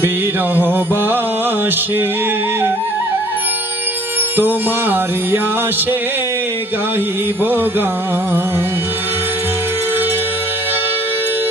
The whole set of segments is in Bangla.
বিরহবাসে তোমার আসে গান।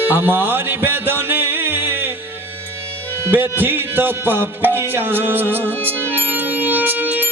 আমার বেদনে ব্যথিত পাপিয়া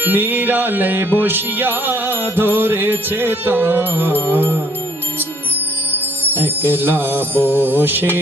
নিরালে বসিয়া ধরেছে তা। একলা বসে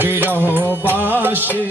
বিরহবাসে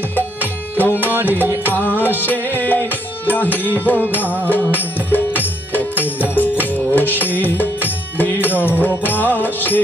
তোমারই আসে গাহিব গান। বসে বিরহবাসে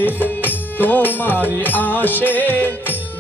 তোমারই আসে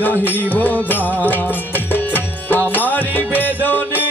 গাহিব গান। আমারই বেদনে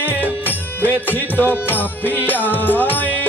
ব্যথিত পাপিয়ায়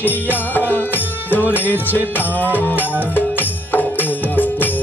বসিয়া ধরেছে তার।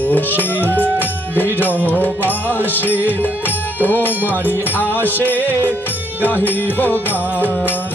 বসে বিরহবাসে তোমারই আসে গাহিব গান।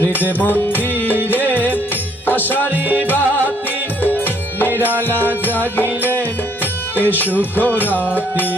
হৃদে মন্দিরে আশারি বাতি নিরালা এ সুখ রাতি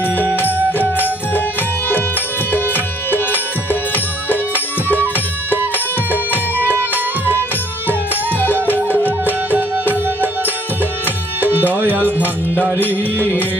দয়াল ভান্ডারী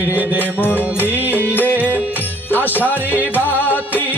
হৃদে মন্দিরে। আশারি বাতি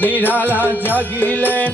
নিরালা জাগিলেন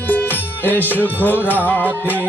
এ সুখ রাতে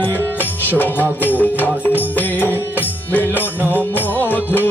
সোহাগো ভান্ডে মিলন মধু।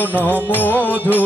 মিলন মধু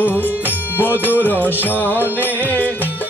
বধুর সনে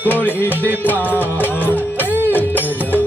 করিতে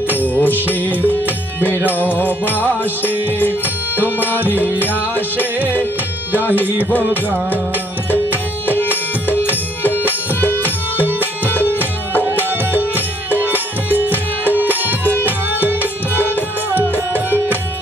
বসে বিরবাসে তোমারি আসে, গাহিব গান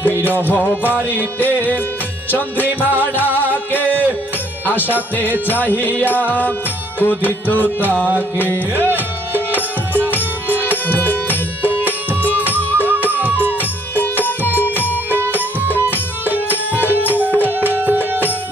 বিরহ বাড়িতে চন্দ্রিমা ডাকে আশাতে চাহিয়া কুদিত তাকে।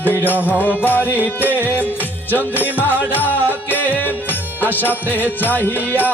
বিরহ বাড়িতে চন্দ্রিমা ডাকে, আশাতে চাহিয়া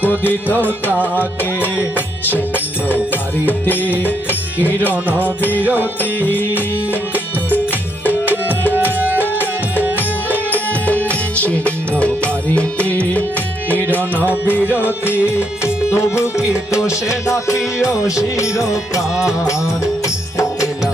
কুদিত তাকে। ছিন্ন বাড়িতে কিরণ বিরতি। বিরতি তবু কি দোষে নাকি শির প্রাণ? একলা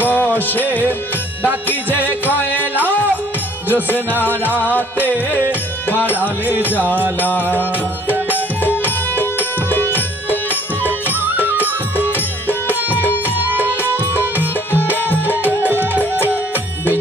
বসে ডাকি যে কয়লা জোসনা রাতে মারালে জালা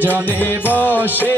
বিজনে বসে,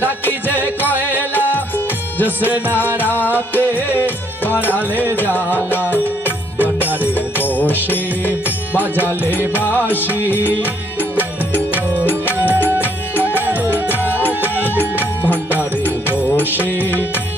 ডাকি যে কয়লা জোসনা রাতে মারালে জালা ভান্ডারে বসে, বাজালে বাসি ভান্ডারে বসে,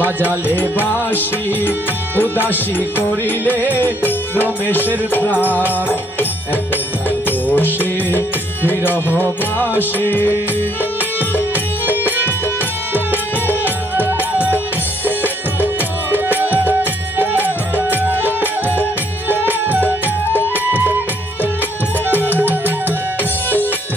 বাজালে বাসি উদাসী করিলে রমেশের প্রাণ। বিরহ বাসে।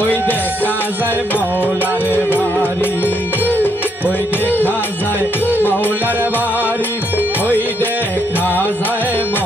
ওই দেখা যায় মাওলার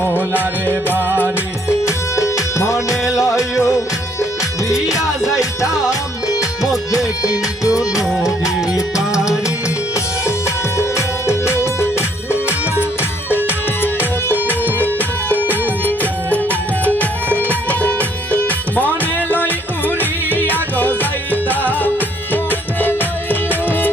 যায় মাওলার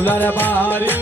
মৌলার বাড়ি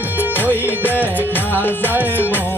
ওই দেখা যায় মৌলার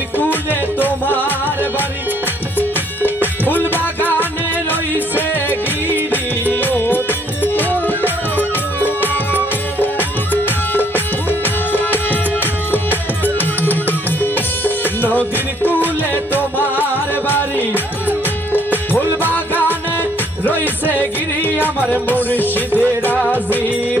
আমার মুর্শিদে রাজিব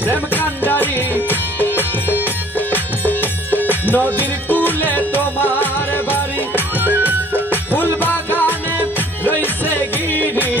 প্রেম কান্ডারি। নদীর কুলে তোমার বাড়ি। ফুল বাগানে রইছে গিরি।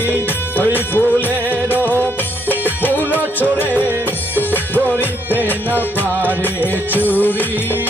ওই ফুলের ফুল চড়ে করিতে না পারে চুরি।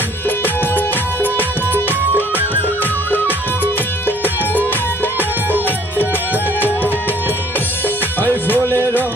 ফুলের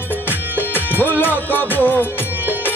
ফুল কবু,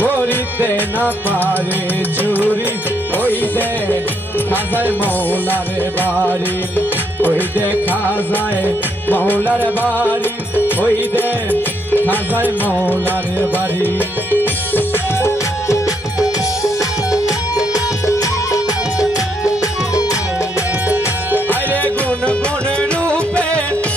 করিতে না পারে চুরি। ওই দে খাজায় মৌলার বাড়ি, ওই দে খাজায় মৌলার বাড়ি, ওই দে খাজায় মৌলার বাড়ি।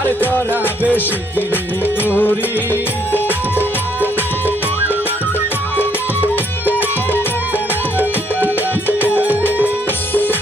পার করা বেশি করি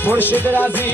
মুর্শিদ রাজি,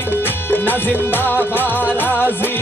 নাজিম বাবা রাজি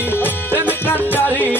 প্রেম কান্ডারি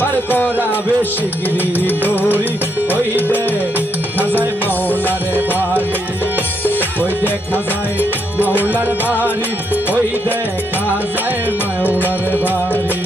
পার করা বেশি গিরি ওই দে খাজায় মৌলার বাড়ি, ওই দে খাজায় মৌলার বাড়ি, ওই দে খাজায় মৌলার বাড়ি।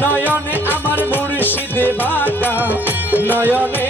নয়নে আমার মুর্শিদে বাঁকা। নয়নে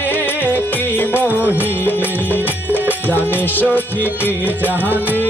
কি মোহিনী? জানে সখী কি জানে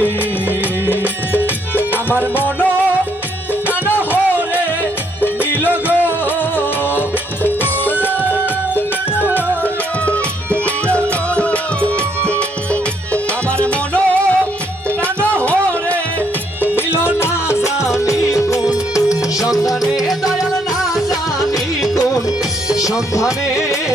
আমার মন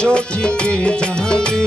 সখীকে জানে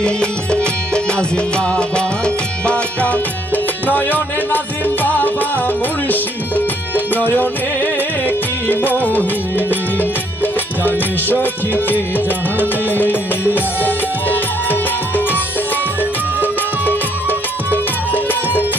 নাজিম বাবা, বাকা। নয়নে নাজিম বাবা মুর্শি, নয়নে কি মোহিনী? জানে সখীকে জানে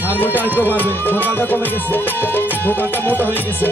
হারমোনিয়ামটা আরেকটু বাড়বে। ভোকালটা কমে গেছে। ভোকালটা মোটা হয়ে গেছে।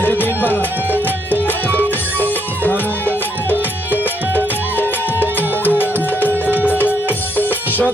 এটা দিন বাড়া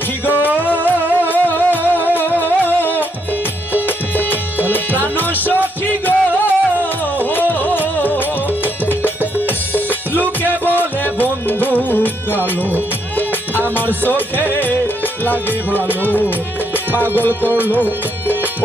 সখী গো। প্রাণ সখী গো। লোকে বলে বন্ধু কালো, আমার চোখে লাগে ভালো। পাগল করল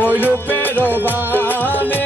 ওই রূপের বানে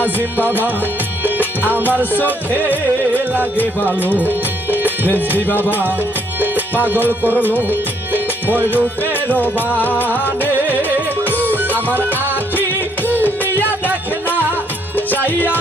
নাজিম বাবা, আমার চোখে লাগে ভালো রেজবি বাবা, পাগল করল ভৈরূপের রূপের বানে আমার আখি দেখে না চাইয়া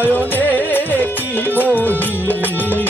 নয়নে কি মোহিনী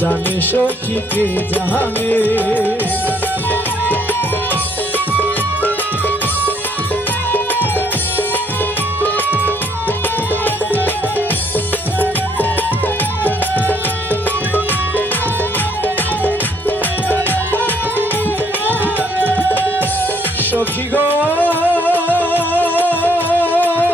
জানে সখীকে জানে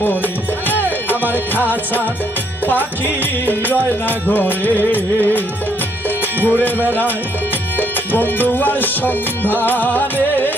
পড়ে আমার খাঁচা পাখি রয় না ঘরে। ঘুরে বেড়ায় বন্ধু আর সন্ধানে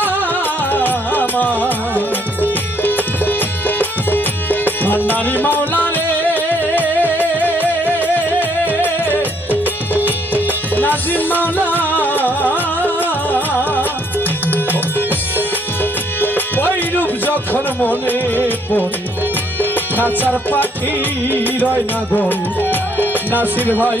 নাসির ভাই,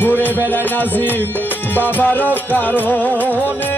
ঘুরে বেড়ায় নাজিম বাবারও কারণে।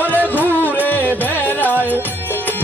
ওরে ঘুরে বেড়ায়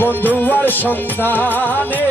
বন্ধু আর সন্ধানে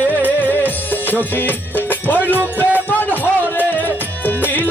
সখী ওই রূপে মন হরে নীল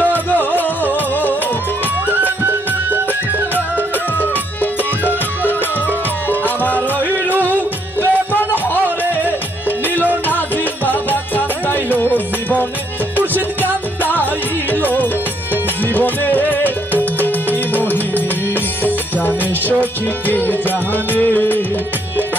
সখীকে জানে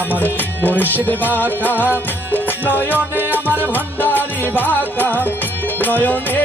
আমার মুর্শিদ বাঁকা, নয়নে আমার ভান্ডারি বাঁকা। নয়নে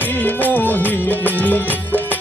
কি মোহিনী,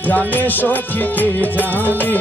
জানে সখীকে জানে।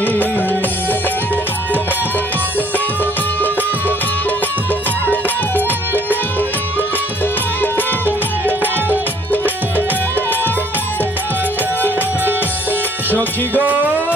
সখী গো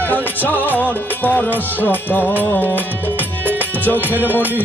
কাঞ্চন পরশতন চোখের মনি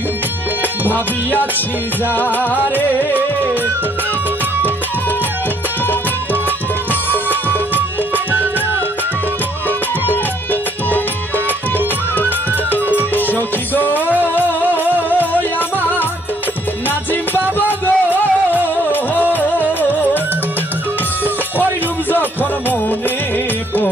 ভাবিয়াছি যারে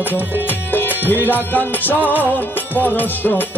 মূল্য হীরা কাঞ্চন পরশত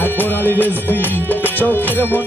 আর পোড়ালি রেসবি চোখের মন।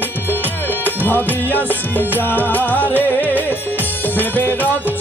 ভাবিয়াছি যারে ভেবে রজ্জ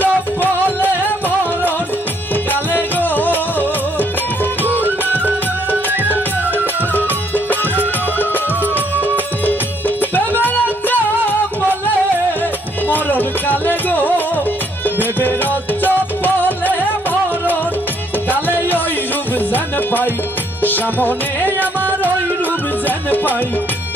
সামনে আমার ওই রূপ যেন পাই,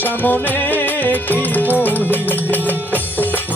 সামনে কি মহি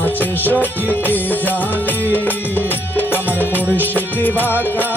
আছে সখীকে জানি, আমার মুর্শিদি বাঁকা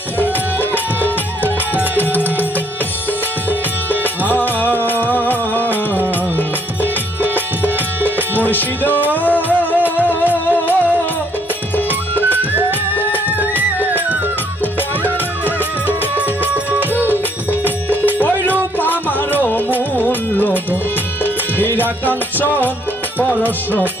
কাঞ্চন পরশত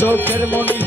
চোখের মনি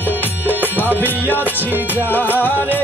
ভাবিয়াছি যারে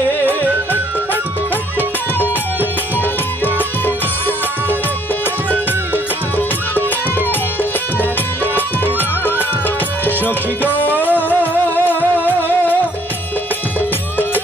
সখী গো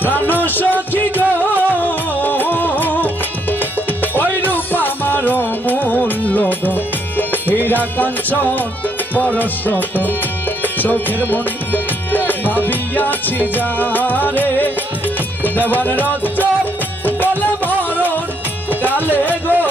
প্রাণ হীরা কাঞ্চন, পরশত চোখের মন ভাবিয়াছি যারে। দেবার রজ্জ, বলে মরণ কালে গো।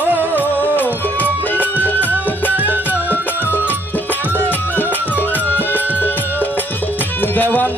দেওয়ান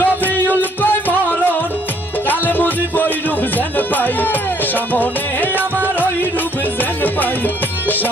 রবিউল কয় মরণ কালে বুঝি বই রূপ যেন পাই। সামনে আমার ওই রূপ যেন পাই।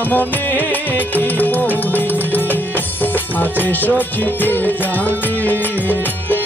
সামনে কি মনে? আছে সখীকে জানি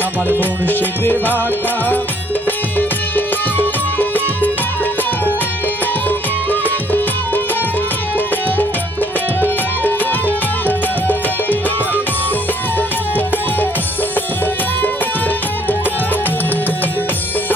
আমার মুর্শিদে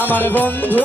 আমার বন্ধু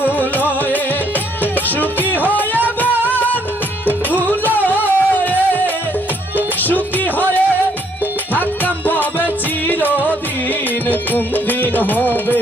দিন হবে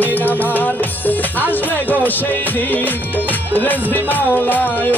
দিন আমার আসবে গো সেই দিন, রেজবি মাওলায়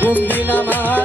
কোন দিন আমার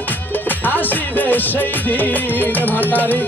আসিবে সেই দিন, ভান্ডারি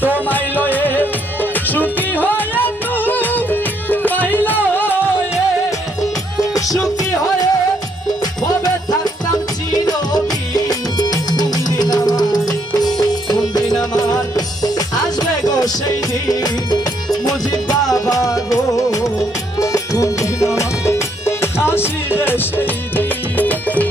তোমায় লয়ে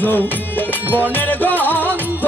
যৌ বনের গন্ধ।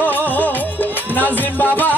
নাজিম বাবা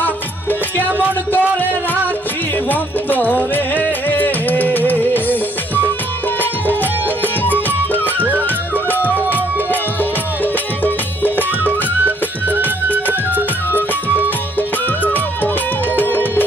কেমন করে রাখি বন্দরে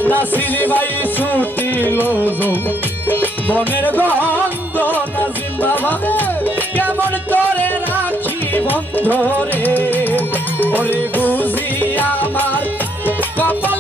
নাসিরি ভাই ছুটিল বনের গন্ধ। আমার আমার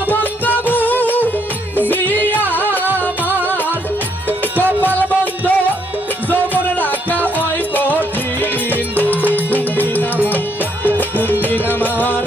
আমার আমার,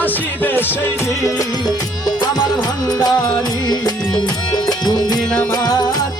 আসিবে সেই দিন আমার ভান্ডারি। কুন্দিন আমার,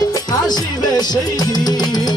আসিবে সেই দিন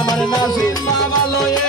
আমার নাজিম মামা লয়ে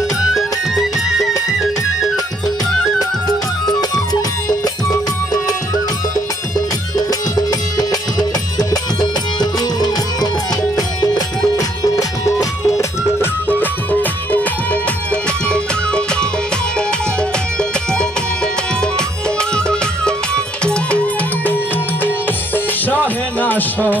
সহে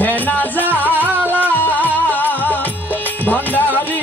হে না জালা ভণ্ডারি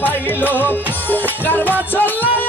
পাইলো কারবা চল্লা